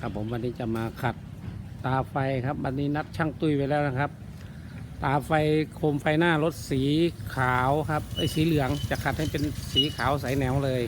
ครับผมวันนี้จะมาขัดตาไฟครับวันนี้นัดช่างตุ้ยไว้แล้วนะครับ ตาไฟโคมไฟหน้ารถสีขาวครับไอ้ยสีเหลืองจะขัดให้เป็นสีขาวใสแนวเลย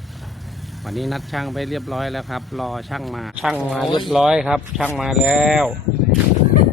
วันนี้นัดช่างไปเรียบร้อยแล้วครับ รอช่างมาช่างมาเรียบร้อยครับ ช่างมาแล้ว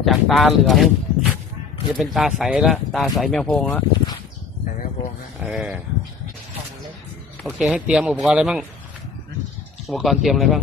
จากตาเหลือง จะเป็นตาใสแล้วตาใสแมวโพงแล้วแต่กระโปรงนะเออห้องเล็กโอเคให้เตรียมอุปกรณ์อะไรบ้างอุปกรณ์เตรียมอะไรบ้าง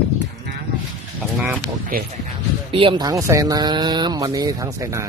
ถังน้ำครับถังน้ำโอเคใส่น้ำไปเลยเตรียมถังใส่น้ำวันนี้ถังใส่น้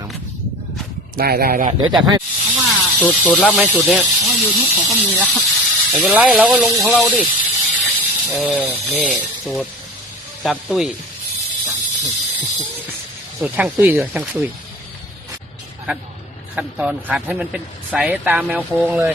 ำได้ได้ได้เดี๋ยวจัดให้เพราะว่าสูตรสูตรรับไหมสูตรเนี้ยเพราะว่ายูทูบผมก็มีแล้วครับไม่เป็นไรเราก็ลงของเราดิเออนี่สูตรจัดตุ้ยสูตรช่างตุ้ยเลยช่างตุ้ยขั้นขั้นตอนขัดให้มันเป็นใสตามแมวโพงเลย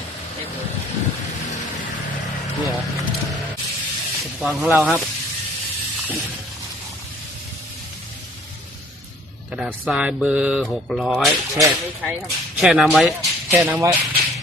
นี่เหรออุปกรณ์ของเราครับ กระดาษทรายเบอร์หกร้อยแช่ไม่ใช้ครับแช่น้ำไว้ แช่น้ำไว้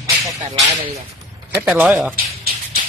เอาแค่แปดร้อยเลยดีกว่าแค่แปดร้อยเหรอ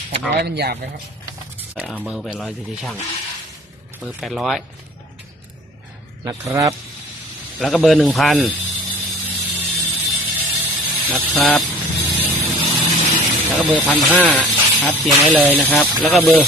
แปดร้อยมันหยาบไปครับเอาเบอร์แปดร้อยที่ช่างเบอร์แปดร้อยนะครับ แล้วก็เบอร์หนึ่งพันนะครับ แล้วก็เบอร์พันห้าครับเตรียมไว้เลยนะครับ แล้วก็เบอร์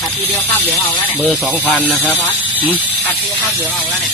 ขัดทีเดียวข้ามเหลืองเอาแล้วเนี่ยเบอร์สองพันนะครับร้อยอืม ขัดทีเดียวข้ามเหลืองเอาแล้วเนี่ย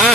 อะ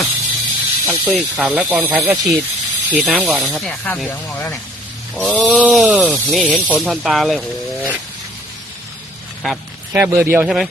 ตั้งตุ้ยขัดแล้วก่อนขัดก็ฉีดฉีดน้ำก่อนนะครับเนี่ยข้ามเหลืองเอาแล้วเนี่ยโอ้นี่เห็นผลทันตาเลยโหครับ แค่เบอร์เดียวใช่ไหม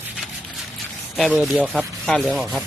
แค่เบอร์เดียวครับค่าเหลืองออกครับ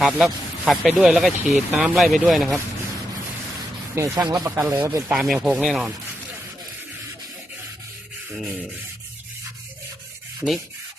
ขัดแล้วขัดไปด้วยแล้วก็ฉีดน้ำไล่ไปด้วยนะครับเนี่ยช่างรับประกันเลยว่าเป็นตาแมวโพงแน่นอนอืมนี่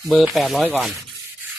เบอร์แปดร้อยก่อน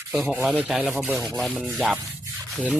เบอร์หกร้อยไม่ใช้แล้วเพราะเบอร์หกร้อยมันหยาบผืน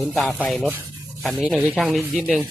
ผืนตาไฟรถคันนี้หน่อยที่ช่างนิดนิดนึง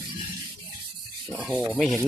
โอ้โห ไม่เห็น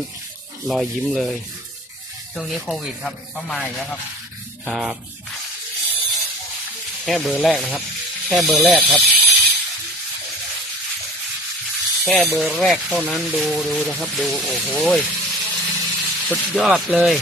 รอยยิ้มเลย ช่วงนี้โควิดครับเข้ามาอีกแล้วครับ ครับ แค่เบอร์แรกนะครับ แค่เบอร์แรกครับ แค่เบอร์แรกเท่านั้นดูดูนะครับ ดูโอ้โหยสุดยอดเลย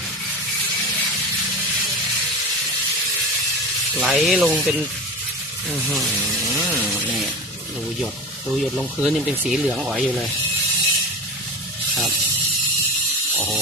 ไหลลงเป็น อือหือนี่ ดูหยดดูหยดลงพื้นยังเป็นสีเหลืองอ๋อยอยู่เลย ครับ โอ้โห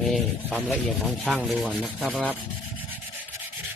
นี่ความละเอียดของช่างดูก่อนนะครับ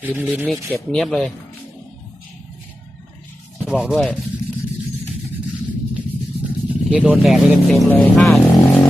ริมริมนี่เก็บเนียบเลยจะบอกด้วย ที่โดนแดดไปเต็มๆเลยห้า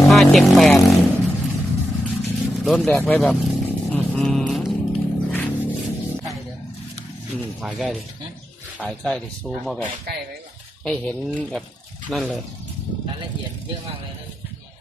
ห้าเจ็ดแปดโดนแดดไปแบบ อือหือใกล้เลยอืมถ่ายใกล้ดิถ่ายใกล้ดิซูมมาแบบ ใกล้ไว้ป่ะให้เห็นแบบนั่นเลยรายละเอียดเยอะมากเลยนะเนี่ย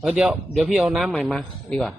เออเดี๋ยวเดี๋ยวพี่เอาน้ำใหม่มาดีกว่า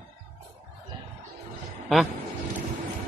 ฮะ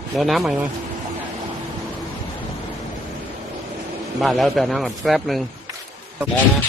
เดี๋ยวน้ำใหม่มาบ้านแล้วแต่น้ำก่อนแป๊บหนึ่งแล้วนะ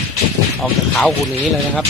ออกจากขาวขุ่นอย่างนี้เลยนะครับ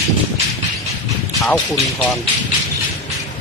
ขาวขุ่นก่อน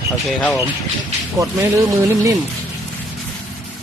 โอเคครับผม กดไหมหรือมือนิ่ม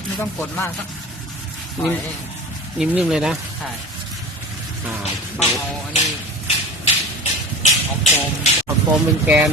ไม่ต้องกดมากสักนิ่มๆนิ่มๆเลยนะ ใช่อ่าเอาเอาอันนี้เอาโฟมเอาโฟมเป็นแกน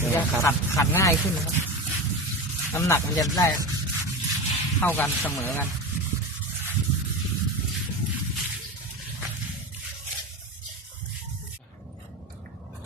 นี่จะนะครับขัดขัดง่ายขึ้นนะครับ น้ำหนักมันจะได้เท่ากันเสมอกัน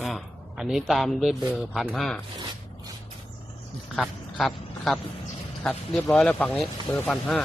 อ่า อันนี้ตามด้วยเบอร์พันห้าขัดขัดขัดขัดเรียบร้อยแล้วฝั่งนี้ เบอร์พันห้า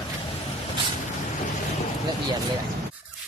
ละเอียดเลย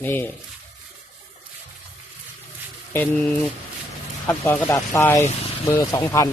นี่ เป็นขั้นตอนกระดาษทรายเบอร์สองพัน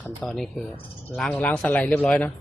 ขั้นตอนนี้คือล้างล้างสไลด์เรียบร้อยนะ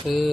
คือ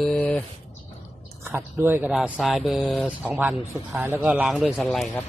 ขัดด้วยกระดาษทรายเบอร์สองพันสุดท้ายแล้วก็ล้างด้วยสไลด์ครับ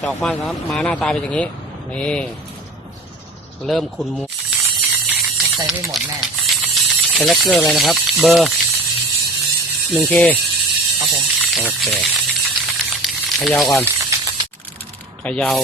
จะออกมามาหน้าตาเป็นอย่างนี้ นี่ เริ่มขุนมูใส่ไม่หมดแน่เซเลกเกอร์เลยนะครับ เบอร์หนึ่งเคครับผมโอเคเขยาวก่อนเขยาว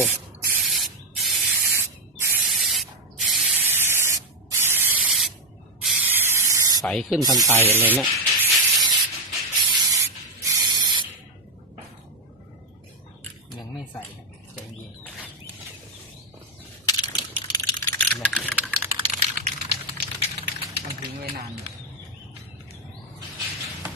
ใสขึ้นทันตาเห็นเลยเนะ ยังไม่ ใส่ครับใจเย็นนะต้องทิ้งไว้นาน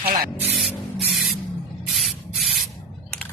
เท่าไหร่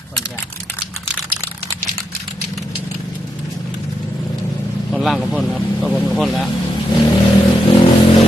คนใหญ่ตอนล่างก็พ่นครับตัวบนก็พ่นแล้ว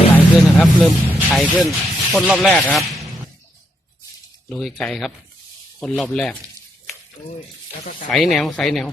ไหลขึ้นนะครับ เริ่มไถขึ้นพ่นรอบแรกครับดูไกลครับพ่นรอบแรก ใสแนวใสแนว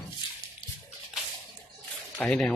ใสแนว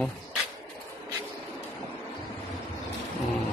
อืม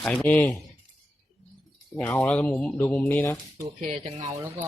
ใสมีเงาแล้วมุมดูมุมนี้นะดูเคจะเงาแล้วก็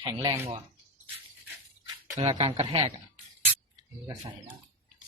แข็งแรงกว่าเวลาการกระแทกอะอันนี่ก็ใส่แล้ว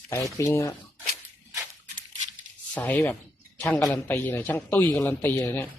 ใสปิงอะใสแบบช่างการันตีเลยช่างตุ้ยการันตีเลยเนี่ย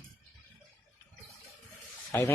ใสไหม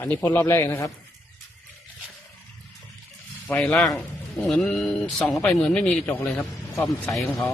อันนี้พ่นรอบแรกนะครับ ไฟล่างเหมือนส่องเข้าไปเหมือนไม่มีกระจกเลยครับ ความใสของเขา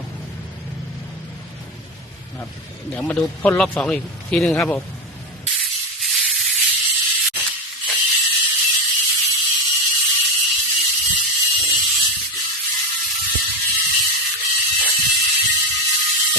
ครับ เดี๋ยวมาดูพ่นรอบสองอีกทีหนึ่งครับผม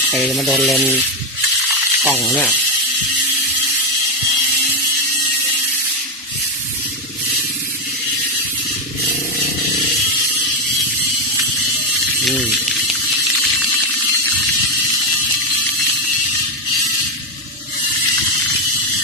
ไปมาโดนเลนกล้องเนี่ย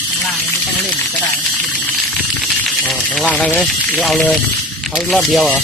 ข้างล่างนี่ไม่ต้องเล่นก็ได้นะขึ้นมาอ่าข้างล่างได้ไหมหรือเอาเลย เอารอบเดียวเหรอ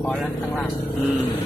พอแล้วข้างล่าง อืม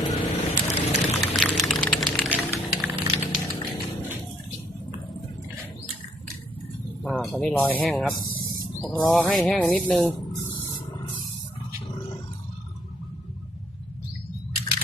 อ่าตอนนี้รอยแห้งครับ รอให้แห้งนิดนึง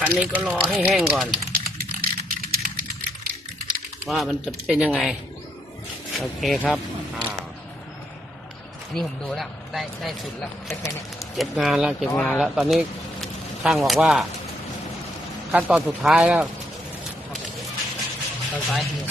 อันนี้ก็รอให้แห้งก่อน ว่ามันจะเป็นยังไง โอเคครับอ่าอันนี้ผมดูแล้ว ได้ได้สุดแล้วได้แค่เนี้ยเก็บงานแล้วเก็บงานแล้ว ตอนนี้ช่างบอกว่า ขั้นตอนสุดท้ายแล้วครับตอนซ้ายคือ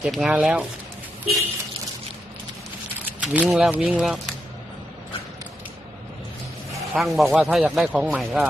เก็บงานแล้ว วิ่งแล้ววิ่งแล้วช่างบอกว่าถ้าอยากได้ของใหม่ก็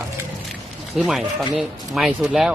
ซื้อใหม่ตอนนี้ใหม่สุดแล้ว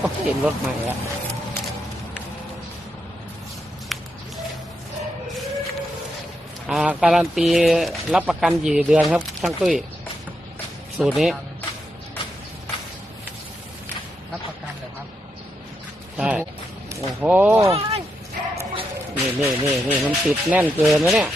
ก็เห็นรถใหม่แล้วอ่าการันตีรับประกันกี่เดือนครับ ช่างตุ้ย สูตรนี้ รับประกันเลยครับ ใช่ โอ้โห นี่นี่นี่นี่มันติดแน่นเกินแล้วเนี่ย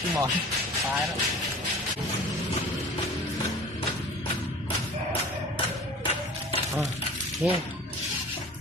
พี่หมอนซ้ายแล้วอะนี่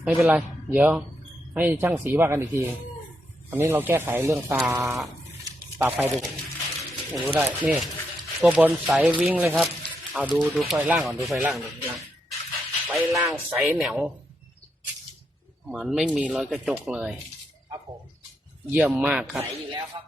ไม่เป็นไร เดี๋ยว ให้ช่างสีว่ากันอีกทีอันนี้เราแก้ไขเรื่องตาตาไฟดูดูได้ นี่ตัวบนใสวิ่งเลยครับ เอาดูดูไฟล่างก่อนดูไฟล่างดูไฟล่างไฟล่างใสแหนวเหมือนไม่มีรอยกระจกเลยครับ ผมเยี่ยมมากคใสรับอยู่แล้วครับ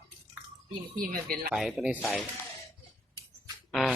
พี่พี่ไม่เป็นไรใสตัวนี้ใสอ่า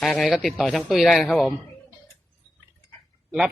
ถ้าไงก็ติดต่อช่างตุ้ยได้นะครับผม รับ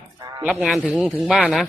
รับงานถึงถึงบ้านนะ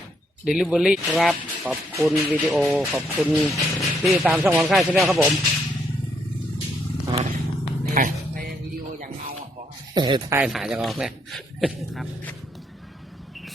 Delivery ครับ ขอบคุณวิดีโอ ขอบคุณที่ตามช่องวันค่ายชาแนลครับผมอ่าในใช่ในวิดีโออย่างเงาอะบอกให้ท้ายหนาจะออกเนี่ยครับ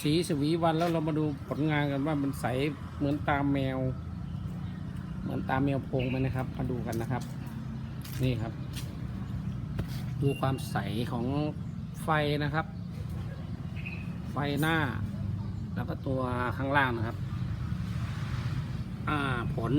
สีสวีวันแล้วเรามาดูผลงานกันว่ามันใสเหมือนตามแมว เหมือนตามแมวโพงไหมนะครับ มาดูกันนะครับ นี่ครับ ดูความใสของไฟนะครับ ไฟหน้า แล้วก็ตัวข้างล่างนะครับ อ่าผล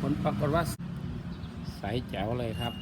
ผลปรากฏว่าใสแจ๋วเลยครับ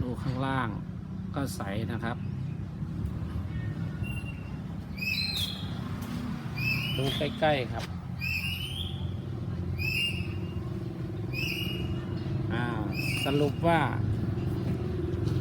ดูข้างล่างก็ใสนะครับ ดูใกล้ ๆ ครับ สรุปว่า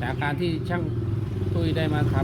จากการที่ช่างตุ้ยได้มาท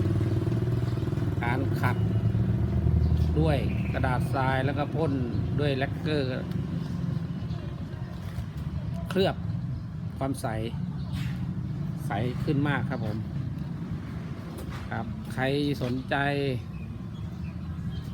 ำการขัดด้วยกระดาษทรายแล้วก็พ่นด้วยแลกเกอร์ เคลือบความใส ใสขึ้นมากครับผม ครับ ใครสนใจ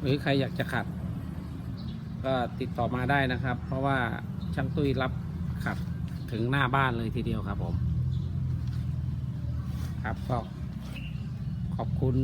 หรือใครอยากจะขัด ก็ติดต่อมาได้นะครับ เพราะว่าช่างตุ้ยรับขัดถึงหน้าบ้านเลยทีเดียวครับผม ครับก็ขอบคุณ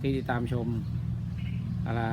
ที่ติดตามชมอาล่ะ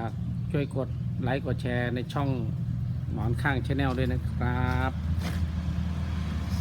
ช่วยกดไลค์กดแชร์ในช่องหมอนข้างชาแนลด้วยนะครับ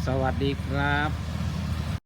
สวัสดีครับ